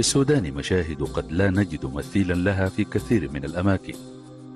السودان مشاهد قد لا نجد مثيلا لها في كثير من الأماكن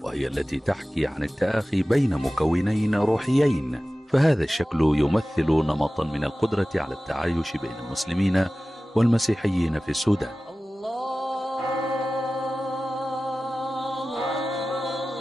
وهي التي تحكي عن التآخي بين مكونين روحيين. فهذا الشكل يمثل نمطا من القدرة على التعايش بين المسلمين والمسيحيين في السودان.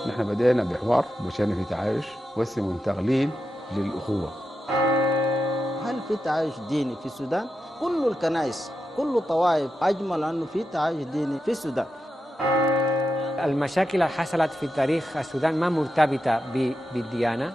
نحن بدأنا بحوار مشينا في تعايش وهسه منتقلين للأخوة. هل في تعايش ديني في السودان؟ كل الكنائس كل الطوائف أجمل أنه في تعايش ديني في السودان. المشاكل اللي حصلت في تاريخ السودان ما مرتبطة بالديانة.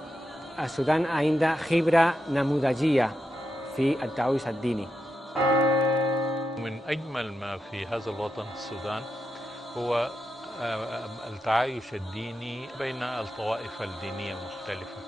السودان عنده خبرة نموذجية في التعايش الديني. من أجمل ما في هذا الوطن السودان هو التعايش الديني بين الطوائف الدينية المختلفة.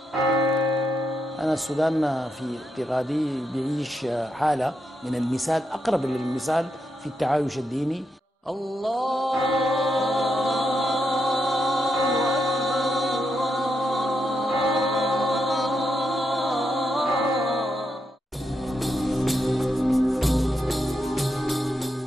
أنا السودان في اعتقادي بيعيش حالة من المثال أقرب للمثال في التعايش الديني. الله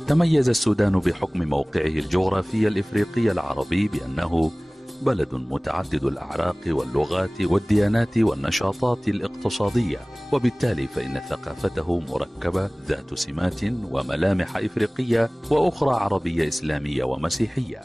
تميز السودان بحكم موقعه الجغرافي الإفريقي العربي بأنه بلد متعدد الأعراق واللغات والديانات والنشاطات الاقتصادية وبالتالي فإن ثقافته مركبة ذات سمات وملامح إفريقية وأخرى عربية إسلامية ومسيحية.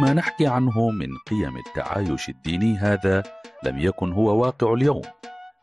ما نحكي عنه من قيم التعايش الديني هذا لم يكن هو واقع اليوم.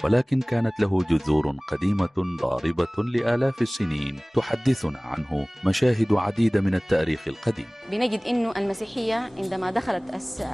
ولكن كانت له جذور قديمة ضاربة لآلاف السنين تحدثنا عنه مشاهد عديدة من التاريخ القديم. بنجد أنه المسيحية عندما دخلت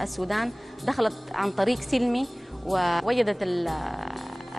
السودان دخلت عن طريق سلمي ووجدت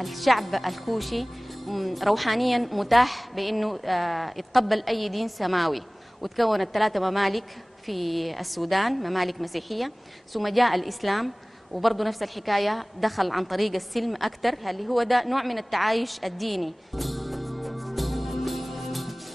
الشعب الكوشي روحانيا متاح بأنه يتقبل أي دين سماوي. وتكونت ثلاثة ممالك في السودان ممالك مسيحية ثم جاء الإسلام. وبرضه نفس الحكاية دخل عن طريق السلم أكثر اللي هو ده نوع من التعايش الديني.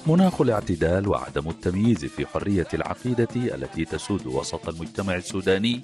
مناخ الاعتدال وعدم التمييز في حرية العقيدة التي تسود وسط المجتمع السوداني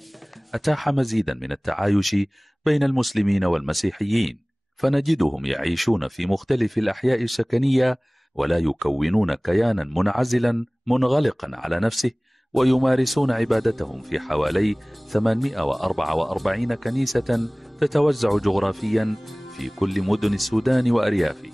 أتاح مزيدا من التعايش بين المسلمين والمسيحيين فنجدهم يعيشون في مختلف الأحياء السكنية ولا يكونون كيانا منعزلا منغلقا على نفسه ويمارسون عبادتهم في حوالي 844 كنيسة تتوزع جغرافيا في كل مدن السودان وأريافه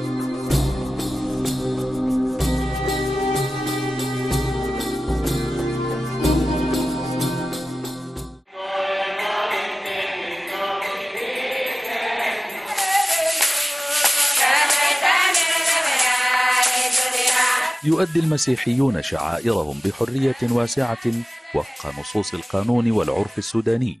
يؤدي المسيحيون شعائرهم بحرية واسعة وفق نصوص القانون والعرف السوداني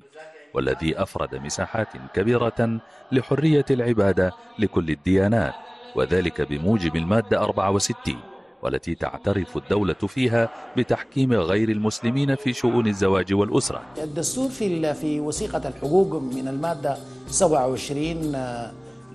والذي أفرد مساحات كبيرة لحرية العبادة لكل الديانات وذلك بموجب المادة 64 والتي تعترف الدولة فيها بتحكيم غير المسلمين في شؤون الزواج والأسرة. الدستور في في وثيقة الحقوق من المادة 27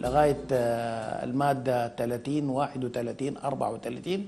لغاية المادة 30 31 34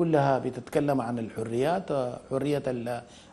كلها بتتكلم عن الحريات حرية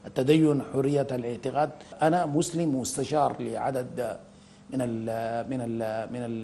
التدين حرية الاعتقاد. أنا مسلم مستشار لعدد من ال من ال من ال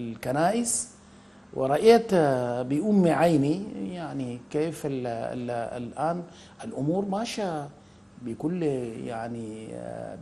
الكنائس. ورأيت بأم عيني يعني كيف ال ال الآن الأمور ماشية بكل يعني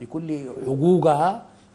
بكل حقوقها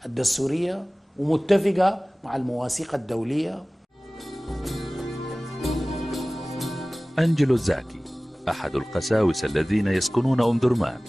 الدستورية ومتفقة مع المواثيق الدولية. أنجلو الزاكي أحد القساوسة الذين يسكنون أم درمان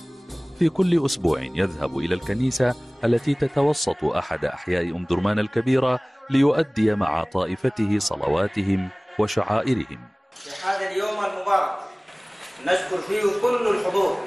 في كل أسبوع يذهب إلى الكنيسة التي تتوسط أحد أحياء أم درمان الكبيرة ليؤدي مع طائفته صلواتهم وشعائرهم. في هذا اليوم المبارك نشكر فيه كل الحضور.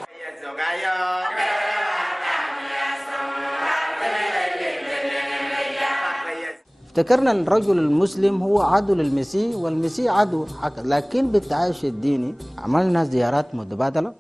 افتكرنا الرجل المسلم هو عدو للمسيح والمسيح عدو. لكن بالتعايش الديني عملنا زيارات متبادلة.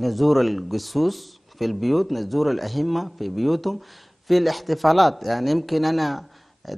نزور القسوس في البيوت نزور الأهمة في بيوتهم في الاحتفالات. يعني يمكن أنا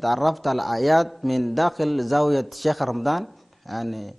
تعرفت على آيات من داخل زاوية الشيخ رمضان. يعني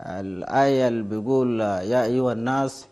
الآية اللي بيقول يا أيها الناس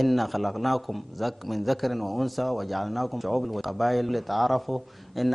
إنا خلقناكم من ذكر وأنثى وجعلناكم شعوب وقبائل لتعارفوا إن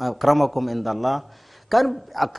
أكرمكم عند الله. كان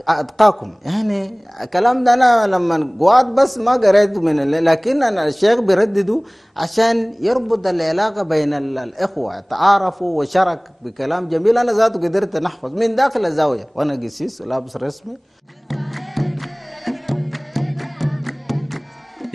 أتقاكم. يعني الكلام ده أنا لما قعدت بس ما قريته من لكن أنا الشيخ بيردده عشان يربط العلاقة بين الإخوة تعارفوا وشرك بكلام جميل. أنا ذاته قدرت نحفظ من داخل الزاوية وأنا قسيس ولابس رسمي.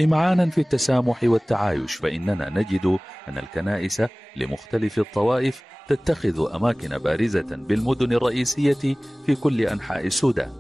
إمعانا في التسامح والتعايش فإننا نجد أن الكنائس لمختلف الطوائف تتخذ أماكن بارزة بالمدن الرئيسية في كل أنحاء السودان.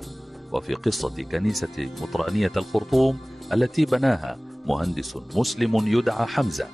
وفي قصة كنيسة مطرانية الخرطوم التي بناها مهندس مسلم يدعى حمزة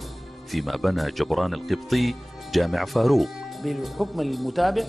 فيما بنى جبران القبطي جامع فاروق. بالحكم المتابع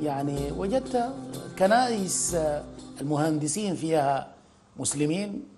يعني وجدت كنائس المهندسين فيها مسلمين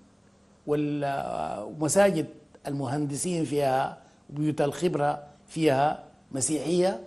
والمساجد المهندسين فيها بيوت الخبرة فيها مسيحية.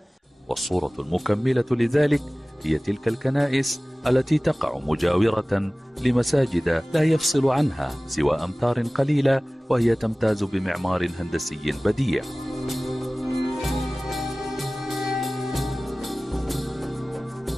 والصورة المكملة لذلك هي تلك الكنائس التي تقع مجاورة لمساجد لا يفصل عنها سوى أمتار قليلة وهي تمتاز بمعمار هندسي بديع.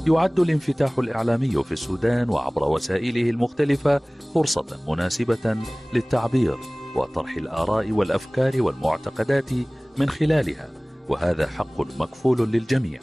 يعد الانفتاح الإعلامي في السودان وعبر وسائله المختلفة فرصة مناسبة للتعبير وطرح الآراء والأفكار والمعتقدات من خلالها وهذا حق مكفول للجميع.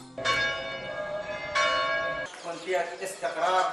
يكون فيها الاستقرار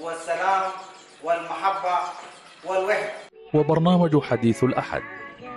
والسلام والمحبة والوحدة. وبرنامج حديث الأحد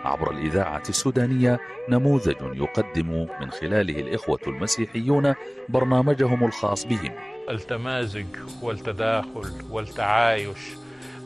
عبر الإذاعة السودانية نموذج يقدم من خلاله الإخوة المسيحيون برنامجهم الخاص بهم. التمازج والتداخل والتعايش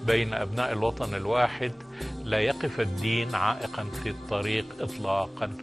بين أبناء الوطن الواحد لا يقف الدين عائقا في الطريق إطلاقا.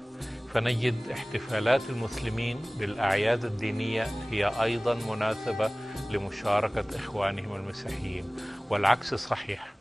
فنجد احتفالات المسلمين بالأعياد الدينية هي أيضا مناسبة لمشاركة إخوانهم المسيحيين والعكس صحيح.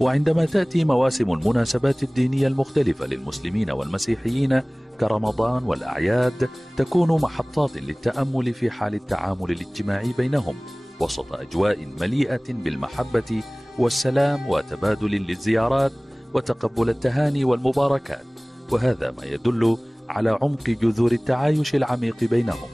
وعندما تأتي مواسم المناسبات الدينية المختلفة للمسلمين والمسيحيين كرمضان والأعياد تكون محطات للتأمل في حال التعامل الاجتماعي بينهم وسط أجواء مليئة بالمحبة والسلام وتبادل للزيارات وتقبل التهاني والمباركات وهذا ما يدل على عمق جذور التعايش العميق بينهم.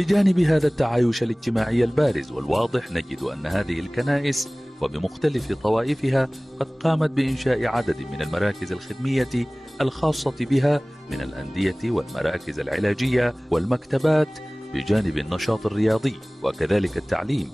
بجانب هذا التعايش الاجتماعي البارز والواضح نجد أن هذه الكنائس وبمختلف طوائفها قد قامت بإنشاء عدد من المراكز الخدمية الخاصة بها من الأندية والمراكز العلاجية والمكتبات بجانب النشاط الرياضي وكذلك التعليم.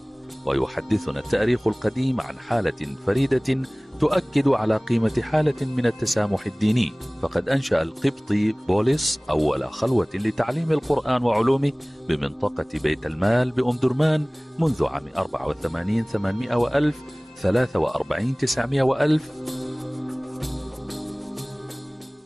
ويحدثنا التاريخ القديم عن حالة فريدة تؤكد على قيمة حالة من التسامح الديني. فقد أنشأ القبطي بوليس أول خلوة لتعليم القرآن وعلومه بمنطقة بيت المال بأم درمان منذ عام 84 800 وألف 43 900 وألف.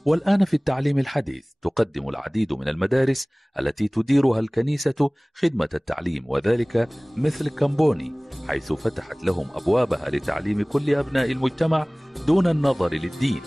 والآن في التعليم الحديث تقدم العديد من المدارس التي تديرها الكنيسة خدمة التعليم وذلك مثل كامبوني حيث فتحت لهم أبوابها لتعليم كل أبناء المجتمع دون النظر للدين.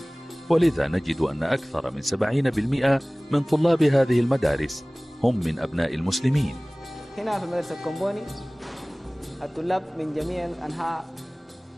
ولذا نجد أن أكثر من 70% من طلاب هذه المدارس هم من أبناء المسلمين. هنا في مدرسة كومبوني الطلاب من جميع أنحاء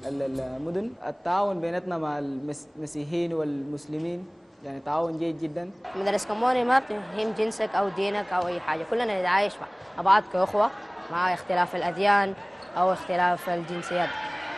المدن التعاون بيناتنا مع المسيحيين والمسلمين. يعني تعاون جيد جدا. مدرسة كومبوني ما بتهم جنسك أو دينك أو أي حاجة. كلنا نتعايش مع بعض كأخوة مع اختلاف الأديان أو اختلاف الجنسيات.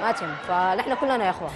ما تهم. فنحن كلنا إخوة.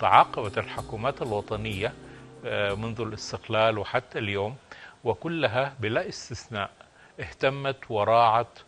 تعاقبت الحكومات الوطنية منذ الاستقلال وحتى اليوم وكلها بلا استثناء. اهتمت وراعت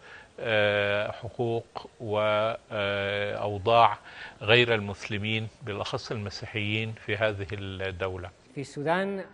حقوق وأوضاع غير المسلمين بالأخص المسيحيين في هذه الدولة. في السودان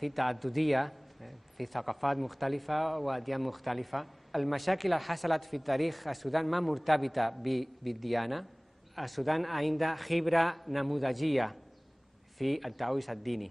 في تعددية في ثقافات مختلفة وأديان مختلفة. المشاكل اللي حصلت في تاريخ السودان ما مرتبطة بالديانة. السودان عندها خبرة نموذجية في التعويش الديني.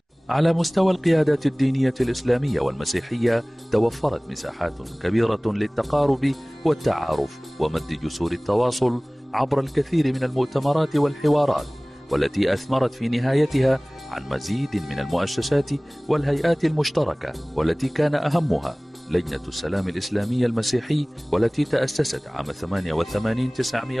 على مستوى القيادات الدينية الإسلامية والمسيحية توفرت مساحات كبيرة للتقارب والتعارف ومد جسور التواصل عبر الكثير من المؤتمرات والحوارات والتي أثمرت في نهايتها عن مزيد من المؤسسات والهيئات المشتركة والتي كان أهمها لجنة السلام الإسلامي المسيحي والتي تأسست عام 88 900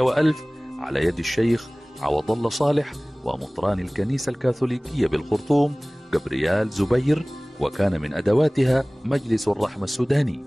وألف على يد الشيخ عوض الله صالح ومطران الكنيسة الكاثوليكية بالخرطوم جبريال زبير وكان من أدواتها مجلس الرحمة السوداني.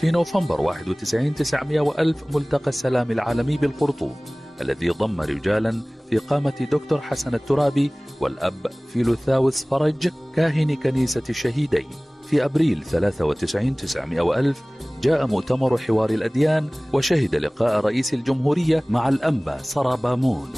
في نوفمبر 91 900 وألف ملتقى السلام العالمي بالخرطوم الذي ضم رجالا في قامة دكتور حسن الترابي والأب فيلوثاوس فرج كاهن كنيسة الشهيدين. في أبريل 93 900 وألف جاء مؤتمر حوار الأديان وشهد لقاء رئيس الجمهورية مع الأنبا سرابامون.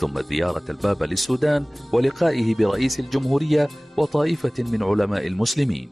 ثم زيارة البابا للسودان ولقائه برئيس الجمهورية وطائفة من علماء المسلمين.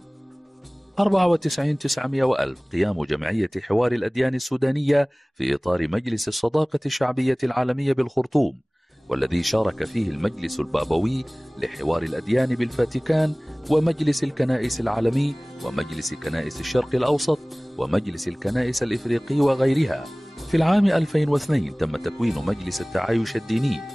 94 900 وألف قيام جمعية حوار الأديان السودانية في إطار مجلس الصداقة الشعبية العالمية بالخرطوم والذي شارك فيه المجلس البابوي لحوار الأديان بالفاتيكان ومجلس الكنائس العالمي ومجلس كنائس الشرق الأوسط ومجلس الكنائس الإفريقي وغيرها. في العام 2002 تم تكوين مجلس التعايش الديني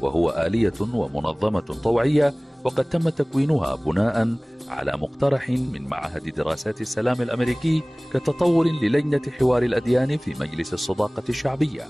وهو آلية ومنظمة طوعية وقد تم تكوينها بناء على مقترح من معهد دراسات السلام الأمريكي كتطور للجنة حوار الأديان في مجلس الصداقة الشعبية.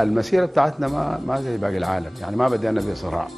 المسيرة بتاعتنا ما ما زي باقي العالم يعني ما بدأنا بصراع.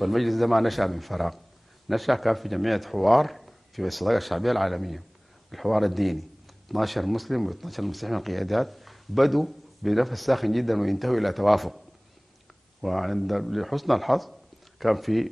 والمجلس ده ما نشأ من فراغ. نشأ كان في جمعية حوار في الصداقة الشعبية العالمية الحوار الديني. 12 مسلم و12 مسيحي من القيادات بدوا بنفس ساخن جدا وينتهوا إلى توافق. وعند لحسن الحظ كان في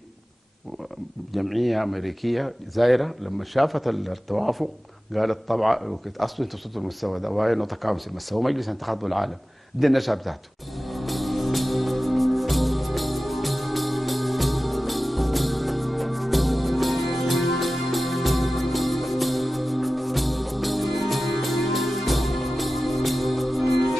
جمعية أمريكية زايره لما شافت التوافق قالت طبعا أصلا أنتوا وصلتوا المستوى ده وهي نقطه كونسل بس هو مجلس انتخاب العالم دي النشأة بتاعته.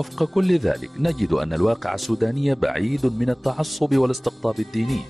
وفق كل ذلك نجد أن الواقع السوداني بعيد من التعصب والاستقطاب الديني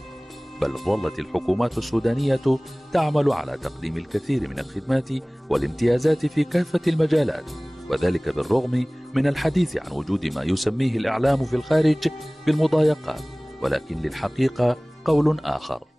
بل ظلت الحكومات السودانية تعمل على تقديم الكثير من الخدمات والامتيازات في كافة المجالات وذلك بالرغم من الحديث عن وجود ما يسميه الإعلام في الخارج بالمضايقات ولكن للحقيقة قول آخر.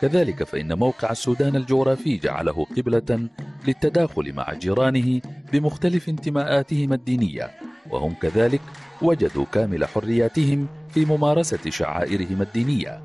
كذلك فإن موقع السودان الجغرافي جعله قبلة للتداخل مع جيرانه بمختلف انتماءاتهم الدينية وهم كذلك وجدوا كامل حرياتهم في ممارسة شعائرهم الدينية.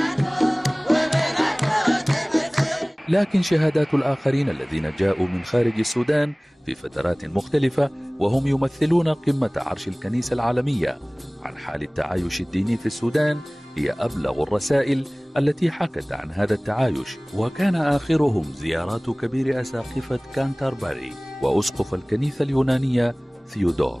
لكن شهادات الآخرين الذين جاءوا من خارج السودان في فترات مختلفة وهم يمثلون قمة عرش الكنيسة العالمية عن حال التعايش الديني في السودان هي أبلغ الرسائل التي حكت عن هذا التعايش وكان آخرهم زيارات كبير أساقفة كانتربري وأسقف الكنيسة اليونانية ثيودور.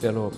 ثيودور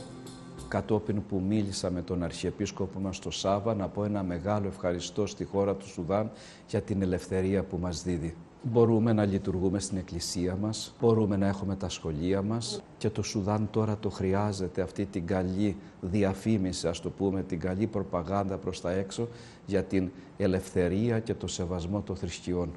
κατόπιν που μίλησα με τον Αρχιεπίσκοπο μας το Σάβα να πω ένα μεγάλο ευχαριστώ στη χώρα του Σουδάν για την ελευθερία που μας δίδει. Μπορούμε να λειτουργούμε στην εκκλησία μας, μπορούμε να έχουμε τα σχολεία μας και το Σουδάν τώρα το χρειάζεται αυτή την καλή διαφήμιση, ας το πούμε, την καλή προπαγάνδα προς τα έξω για την ελευθερία και το σεβασμό των θρησκειών.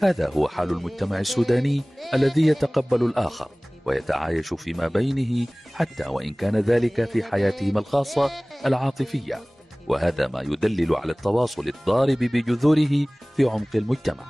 هذا هو حال المجتمع السوداني الذي يتقبل الآخر ويتعايش فيما بينه حتى وإن كان ذلك في حياتهم الخاصة العاطفية. وهذا ما يدلل على التواصل الضارب بجذوره في عمق المجتمع.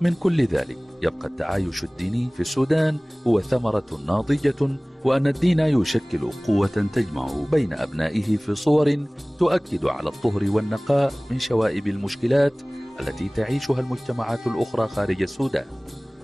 من كل ذلك يبقى التعايش الديني في السودان هو ثمرة ناضجة وأن الدين يشكل قوة تجمع بين أبنائه في صور تؤكد على الطهر والنقاء من شوائب المشكلات التي تعيشها المجتمعات الأخرى خارج السودان.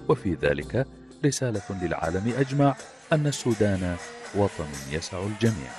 وفي ذلك رسالة للعالم أجمع أن السودان وطن يسع الجميع.